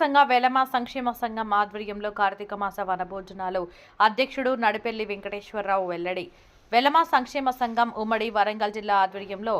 సంఘ వెలమ సంక్షేమ సంఘం ఆధ్వర్యంలో కార్తీక మాస వనభోజనాలు అధ్యక్షుడు నడిపెల్లి వెంకటేశ్వరరావు వెల్లడి. వెలమ సంక్షేమ సంఘం ఉమ్మడి వరంగల్ జిల్లా ఆధ్వర్యంలో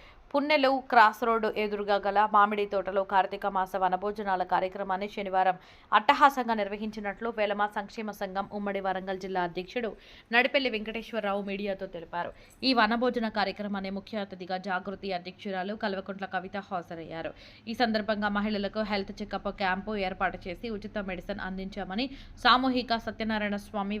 పున్నెలు క్రాస్ రోడ్డు ఎదురుగా గల మామిడి తోటలో కార్తీక మాస వనభోజనాల కార్యక్రమాన్ని శనివారం అట్టహాసంగా నిర్వహించినట్లు వేలమ సంక్షేమ సంఘం ఉమ్మడి వరంగల్ జిల్లా అధ్యక్షుడు నడిపెల్లి వెంకటేశ్వరరావు మీడియాతో తెలిపారు. ఈ వనభోజన కార్యక్రమాన్ని ముఖ్య అతిథిగా జాగృతి అధ్యక్షురాలు కల్వకుంట్ల కవిత హాజరయ్యారు. ఈ సందర్భంగా మహిళలకు హెల్త్ చెకప్ క్యాంపు ఏర్పాటు చేసి ఉచిత మెడిసిన్ అందించామని సామూహిక సత్యనారాయణ స్వామి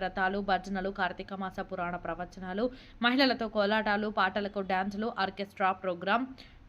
వ్రతాలు భజనలు కార్తీక మాస పురాణ ప్రవచనాలు మహిళలతో కోలాటాలు పాటలకు డ్యాన్సులు ఆర్కెస్ట్రా ప్రోగ్రాం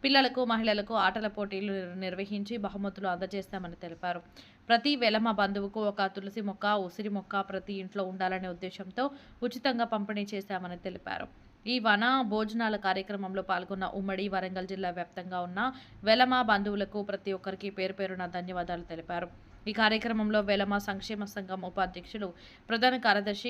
పిల్లలకు మహిళలకు ఆటల పోటీలు నిర్వహించి బహుమతులు అందజేస్తామని తెలిపారు. ప్రతి వెలమ బంధువుకు ఒక తులసి మొక్క ఉసిరి మొక్క ప్రతి ఇంట్లో ఉండాలనే ఉద్దేశంతో ఉచితంగా పంపిణీ చేశామని తెలిపారు. ఈ వన భోజనాల కార్యక్రమంలో పాల్గొన్న ఉమ్మడి వరంగల్ జిల్లా వ్యాప్తంగా ఉన్న వెలమ బంధువులకు ప్రతి ఒక్కరికి పేరు పేరున ధన్యవాదాలు తెలిపారు. ఈ కార్యక్రమంలో వెలమ సంక్షేమ సంఘం ఉపాధ్యక్షులు ప్రధాన కార్యదర్శి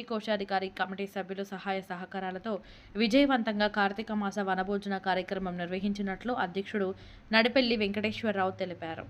కోశాధికారి కమిటీ సభ్యులు సహాయ సహకారాలతో విజయవంతంగా కార్తీక మాస వనభోజన కార్యక్రమం నిర్వహించినట్లు అధ్యక్షుడు నడిపెల్లి వెంకటేశ్వరరావు తెలిపారు.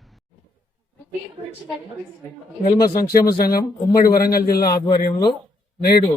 వెల్మ సంక్షేమ సంఘం ఉమ్మడి వరంగల్ జిల్లా ఆధ్వర్యంలో నేడు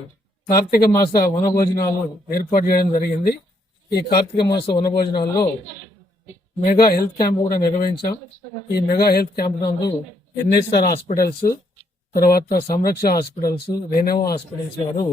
కార్తీక మాస వనభోజనాలు ఏర్పాటు చేయడం జరిగింది. ఈ కార్తీక మాస వనభోజనాల్లో మెగా హెల్త్ క్యాంప్ కూడా నిర్వహించాం. ఈ మెగా హెల్త్ క్యాంప్ నందు ఎన్ఎస్ఆర్ హాస్పిటల్స్ తర్వాత సంరక్ష హాస్పిటల్స్ రేనవా హాస్పిటల్స్ వారు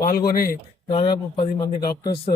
పాల్గొని దాదాపు పది మంది డాక్టర్స్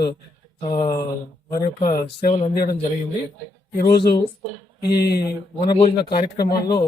వారి యొక్క సేవలు అందించడం జరిగింది. ఈరోజు ఈ వనభోజన కార్యక్రమాల్లో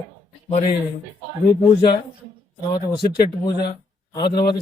మరి భూ పూజ తర్వాత ఉసిరి చెట్టు పూజ ఆ తర్వాత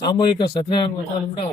సామూహిక సత్యనారాయణ వ్రతాలు కూడా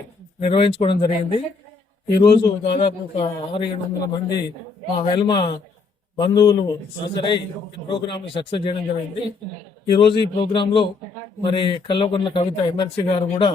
నిర్వహించుకోవడం జరిగింది. ఈరోజు దాదాపు ఒక ఆరు ఏడు వందల మంది మా వెల్మ బంధువులు హాజరై ఈ ప్రోగ్రామ్ సక్సెస్ చేయడం జరిగింది. ఈ రోజు ఈ ప్రోగ్రామ్లో మరి కల్లకొండ కవిత ఎమ్మెల్సీ గారు కూడా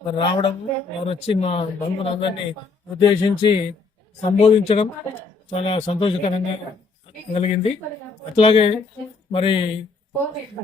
మరి రావడం వారు వచ్చి మా బంధువులందరినీ ఉద్దేశించి సంబోధించడం చాలా సంతోషకరంగా కలిగింది. అట్లాగే మరి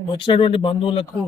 వచ్చినటువంటి బంధువులకు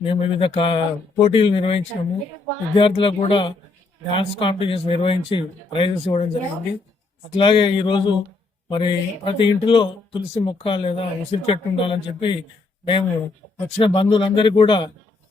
మేము వివిధ కా- పోటీలు నిర్వహించినాము. విద్యార్థులకు కూడా డాన్స్ కాంపిటీషన్స్ నిర్వహించి ప్రైజెస్ ఇవ్వడం జరిగింది. అట్లాగే ఈరోజు మరి ప్రతి ఇంటిలో తులసి మొక్క లేదా ఉసిరి చెట్టు ఉండాలని చెప్పి మేము వచ్చిన బంధువులందరికీ కూడా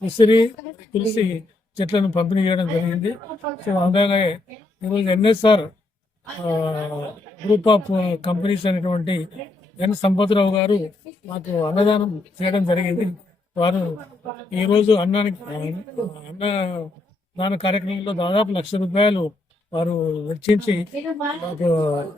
ఉసిరి తులసి చెట్లను పంపిణీ చేయడం జరిగింది. సో అలాగే ఈరోజు ఎన్ఎస్ఆర్ గ్రూప్ ఆఫ్ కంపెనీస్ అనేటువంటి ఎన్ సంపత్రావు గారు మాకు అన్నదానం చేయడం జరిగింది. వారు ఈరోజు అన్నానికి అన్న దాన కార్యక్రమంలో దాదాపు లక్ష రూపాయలు వారు వెచ్చించి మాకు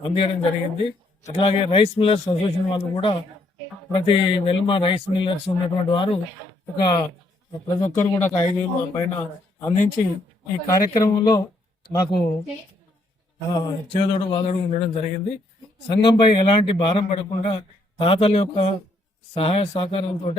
అందించడం జరిగింది. అట్లాగే రైస్ మిల్లర్స్ అసోసియేషన్ వాళ్ళు కూడా ప్రతి వెల్మ రైస్ మిల్లర్స్ ఉన్నటువంటి వారు ఒక ప్రతి ఒక్కరు కూడా ఒక ఐదు పైన అందించి ఈ కార్యక్రమంలో మాకు చేదోడు వాదోడు ఉండడం జరిగింది. సంఘంపై ఎలాంటి భారం పడకుండా తాతల యొక్క సహాయ సహకారంతో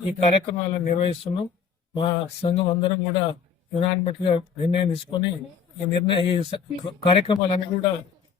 ఈ కార్యక్రమాలను నిర్వహిస్తున్నాం. మా సంఘం అందరం కూడా యునానిమట్గా నిర్ణయం తీసుకొని ఈ నిర్ణయ ఈ స- కార్యక్రమాలన్నీ కూడా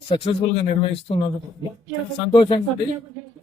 సక్సెస్ఫుల్గా నిర్వహిస్తున్నందుకు సంతోషం సంతోషంగా ఉంది.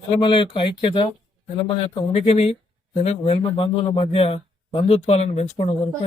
వెలమల యొక్క ఐక్యత వెలమల యొక్క ఉనికిని వెల- వెలమ బంధువుల మధ్య బంధుత్వాలను పెంచుకోవడం కొరకు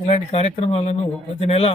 ఇలాంటి కార్యక్రమాలను ప్రతి నెల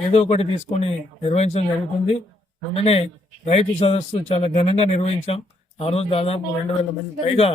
ఏదో ఒకటి తీసుకొని నిర్వహించడం జరుగుతుంది. మొన్ననే రైతు సదస్సు చాలా ఘనంగా నిర్వహించాం. ఆ రోజు దాదాపు రెండు వేల మంది పైగా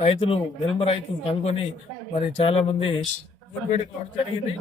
రైతులు వెల్మ రైతులు పాల్గొని మరి చాలా మంది జరిగింది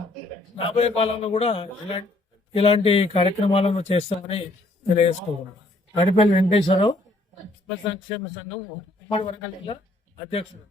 రాబోయే కాలంలో కూడా ఇలాంటి ఇలాంటి కార్యక్రమాలను చేస్తామని తెలియజేసుకుంటున్నాం. నడిపల్లి వెంకటేశ్వరరావు సంక్షేమ సంఘం ఉమ్మడి వరంగల్ జిల్లా అధ్యక్షుడు.